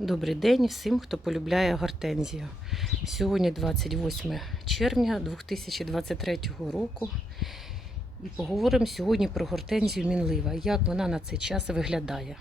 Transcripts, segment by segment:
Добрий день всім, хто полюбляє гортензію. Сьогодні 28 червня 2023 року. І поговоримо сьогодні про гортензію мінлива, як вона на цей час виглядає.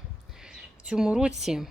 В цьому році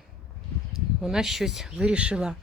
вона щось вирішила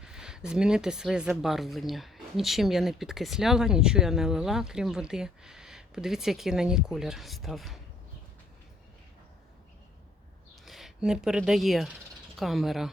змінити своє забарвлення. Нічим я не підкисляла, нічого я не лила, крім води. Подивіться, який на ній колір став. Не передає камера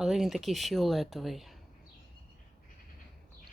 але він такий фіолетовий.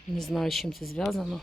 Не знаю, з чим це зв'язано.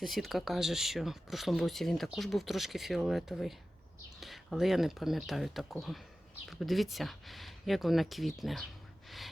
Сусідка каже, що в прошлому році він також був трошки фіолетовий, але я не пам'ятаю такого. Подивіться, як вона квітне.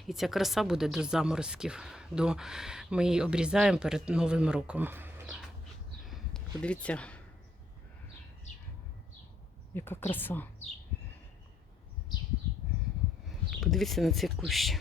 І ця краса буде до заморозків. До... Ми її обрізаємо перед Новим роком. Подивіться, яка краса. Подивіться на цей кущ.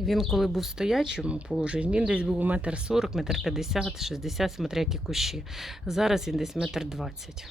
Він, коли був в стоячому положенні, він десь був метр сорок, метр п'ятдесят, шістдесят, смотря які кущі. Зараз він десь метр двадцять.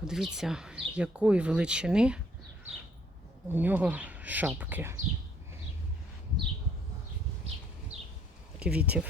Подивіться, якої величини у нього шапки. Квітів.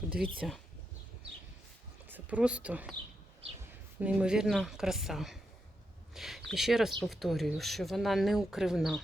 Подивіться, це просто неймовірна краса. І ще раз повторюю, що вона не укривна,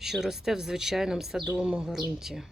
що росте в звичайному садовому ґрунті.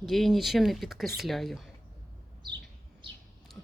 Я її нічим не підкисляю.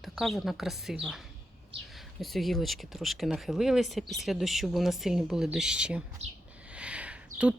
Така вона красива. Ось у гілочки трошки нахилилися після дощу, бо в нас сильні були дощі. Тут,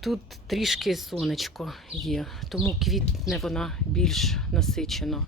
тут трішки сонечко є, тому квітне вона більш насичено.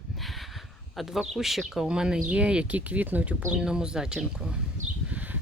А два кущика у мене є, які квітнуть у повному затінку.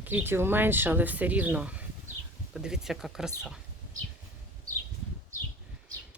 Квітів менше, але все рівно. Подивіться, яка краса.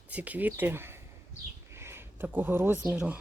Ці квіти такого розміру.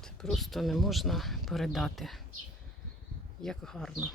Це просто не можна передати. Як гарно.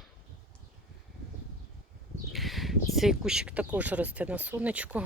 Цей кущик також росте на сонечку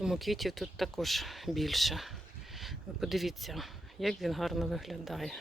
тому квітів тут також більше. Ви подивіться, як він гарно виглядає.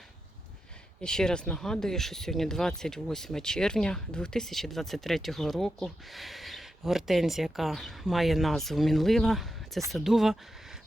І ще раз нагадую, що сьогодні 28 червня 2023 року. Гортензія, яка має назву мінлива, це садова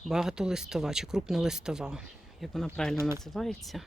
багатолистова чи крупнолистова. Як вона правильно називається?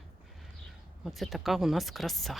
Оце така у нас краса.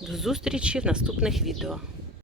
До зустрічі в наступних відео.